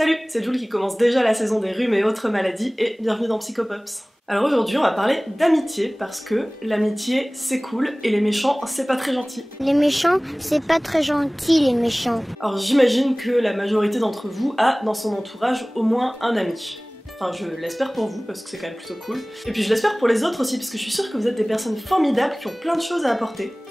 Salut, c'est Jules qui commence déjà la saison des rhumes et autres maladies et bienvenue dans Psychopops. Alors aujourd'hui on va parler d'amitié parce que l'amitié c'est cool et les méchants c'est pas très gentil. Les méchants, c'est pas très gentil les méchants. Alors j'imagine que la majorité d'entre vous a dans son entourage au moins un ami. Enfin, je l'espère pour vous, parce que c'est quand même plutôt cool. Et puis je l'espère pour les autres aussi, parce que je suis sûre que vous êtes des personnes formidables qui ont plein de choses à apporter.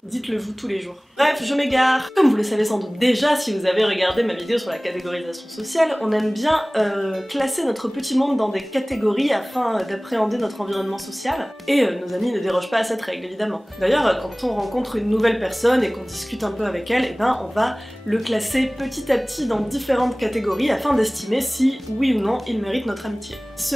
Dites-le vous tous les jours. Bref, je m'égare. Comme vous le savez sans doute déjà, si vous avez regardé ma vidéo sur la catégorisation sociale, on aime bien euh, classer notre petit monde dans des catégories afin d'appréhender notre environnement social. Et euh, nos amis ne dérogent pas à cette règle, évidemment. D'ailleurs, euh, quand on rencontre une nouvelle personne et qu'on discute un peu avec elle, eh ben on va le classer petit à petit dans différentes catégories afin d'estimer si, oui ou non, il mérite notre amitié. Ce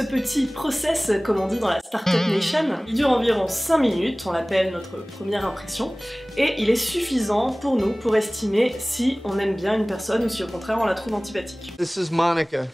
petit process, comme on dit dans la Startup Nation, il dure environ 5 minutes, on l'appelle notre première impression, et il est suffisant pour nous pour estimer si on aime bien une personne ou si au contraire on la trouve antipathique. This is Monica.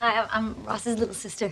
Hi, I'm Ross's little sister.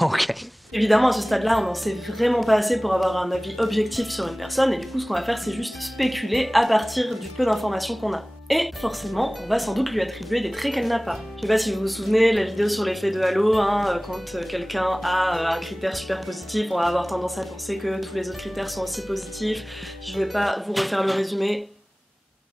Okay. Évidemment, à ce stade-là, on n'en sait vraiment pas assez pour avoir un avis objectif sur une personne, et du coup, ce qu'on va faire, c'est juste spéculer à partir du peu d'informations qu'on a. Et forcément, on va sans doute lui attribuer des traits qu'elle n'a pas. Je sais pas si vous vous souvenez, la vidéo sur l'effet de halo, hein, euh, quand euh, quelqu'un a euh, un critère super positif, on va avoir tendance à penser que tous les autres critères sont aussi positifs. Je vais pas vous refaire le résumé,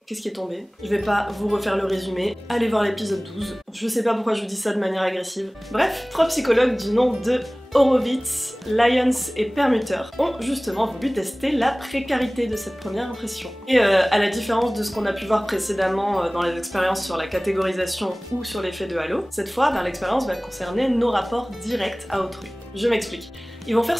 Qu'est-ce qui est tombé? Je vais pas vous refaire le résumé, allez voir l'épisode 12. Je sais pas pourquoi je vous dis ça de manière agressive. Bref, trois psychologues du nom de Horowitz, Lyons et Permuter ont justement voulu tester la précarité de cette première impression. Et euh, à la différence de ce qu'on a pu voir précédemment euh, dans les expériences sur la catégorisation ou sur l'effet de halo, cette fois ben, l'expérience va concerner nos rapports directs à autrui. Je m'explique. Ils vont faire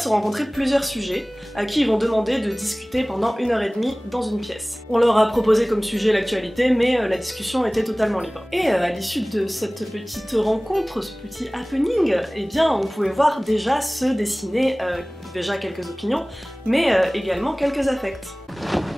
se rencontrer plusieurs sujets à qui ils vont demander de discuter pendant une heure et demie dans une pièce. On leur a proposé comme sujet l'actualité, mais euh, la discussion était totalement libre. Et à l'issue de cette petite rencontre, ce petit happening, eh bien on pouvait voir déjà se dessiner euh, déjà quelques opinions, mais euh, également quelques affects.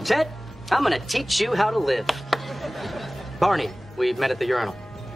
Ted, I'm gonna teach you how to live. Barney, we met at the urinal.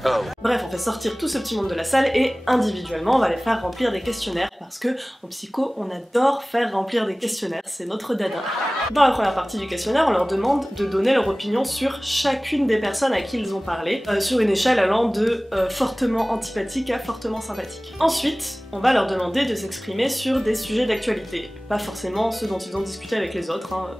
Oh. Bref, on fait sortir tout ce petit monde de la salle et individuellement on va les faire remplir des questionnaires parce que en psycho on adore faire remplir des questionnaires, c'est notre dada. Dans la première partie du questionnaire, on leur demande de donner leur opinion sur chacune des personnes à qui ils ont parlé, euh, sur une échelle allant de euh, fortement antipathique à fortement sympathique. Ensuite, on va leur demander de s'exprimer sur des sujets d'actualité, pas forcément ceux dont ils ont discuté avec les autres, hein.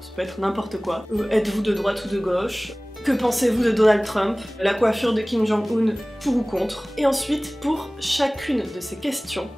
ça peut être n'importe quoi. Euh, êtes-vous de droite ou de gauche? Que pensez-vous de Donald Trump La coiffure de Kim Jong-un pour ou contre? Et ensuite, pour chacune de ces questions,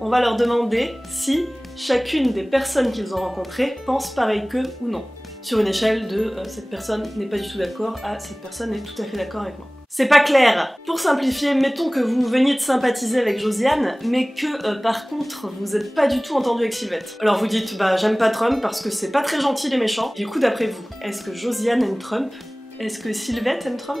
on va leur demander si chacune des personnes qu'ils ont rencontrées pense pareil qu'eux ou non. Sur une échelle de euh, cette personne n'est pas du tout d'accord à cette personne est tout à fait d'accord avec moi. C'est pas clair Pour simplifier, mettons que vous veniez de sympathiser avec Josiane, mais que euh, par contre vous êtes pas du tout entendu avec Sylvette. Alors vous dites bah j'aime pas Trump parce que c'est pas très gentil les méchants. Du coup d'après vous, est-ce que Josiane aime Trump? Est-ce que Sylvette aime Trump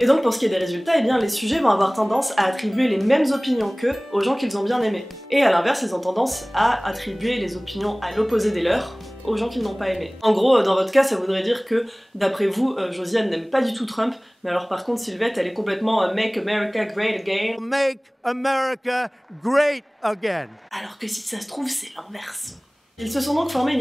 Et donc pour ce qui est des résultats, eh bien les sujets vont avoir tendance à attribuer les mêmes opinions qu'eux aux gens qu'ils ont bien aimés. Et à l'inverse, ils ont tendance à attribuer les opinions à l'opposé des leurs aux gens qu'ils n'ont pas aimés. En gros, dans votre cas, ça voudrait dire que, d'après vous, euh, Josiane n'aime pas du tout Trump, mais alors par contre, Sylvette, elle est complètement euh, Make America Great Again. Make America great again. Alors que si ça se trouve, c'est l'inverse. Ils se sont donc formés une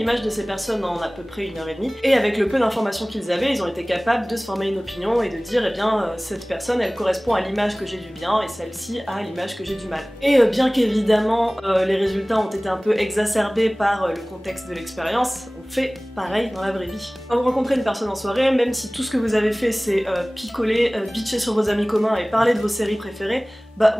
image de ces personnes en à peu près une heure et demie, et avec le peu d'informations qu'ils avaient, ils ont été capables de se former une opinion et de dire, eh bien, euh, cette personne, elle correspond à l'image que j'ai du bien, et celle-ci à l'image que j'ai du mal. Et euh, bien qu'évidemment, euh, les résultats ont été un peu exacerbés par le contexte de l'expérience, fait pareil dans la vraie vie. Quand vous rencontrez une personne en soirée, même si tout ce que vous avez fait c'est picoler, bitcher sur vos amis communs et parler de vos séries préférées, bah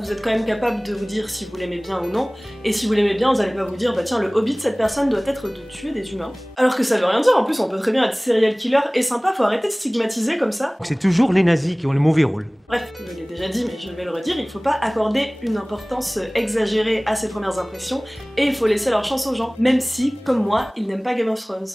vous êtes quand même capable de vous dire si vous l'aimez bien ou non, et si vous l'aimez bien, vous allez pas vous dire bah tiens le hobby de cette personne doit être de tuer des humains. Alors que ça veut rien dire, en plus on peut très bien être serial killer et sympa, faut arrêter de stigmatiser comme ça. C'est toujours les nazis qui ont le mauvais rôle. Bref, je l'ai déjà dit mais je vais le redire, il faut pas accorder une importance exagérée à ces premières impressions, et il faut laisser leur chance aux gens, même si, comme moi, ils n'aiment pas Game of Thrones.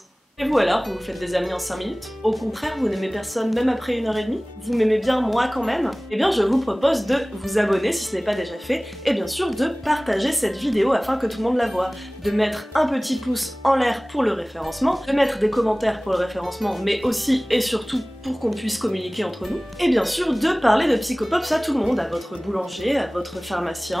Et vous alors, vous vous faites des amis en 5 minutes. Au contraire, vous n'aimez personne même après une heure et demie. Vous m'aimez bien moi quand même. Eh bien je vous propose de vous abonner si ce n'est pas déjà fait, et bien sûr de partager cette vidéo afin que tout le monde la voit, de mettre un petit pouce en l'air pour le référencement, de mettre des commentaires pour le référencement, mais aussi et surtout pour qu'on puisse communiquer entre nous, et bien sûr de parler de Psychopops à tout le monde, à votre boulanger, à votre pharmacien,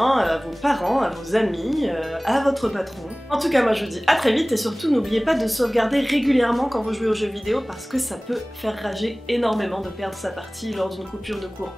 à vos parents, à vos amis, euh, à votre patron. En tout cas moi je vous dis à très vite et surtout n'oubliez pas de sauvegarder régulièrement quand vous jouez aux jeux vidéo parce que ça peut faire rager énormément de perdre sa partie lors d'une coupure de courant.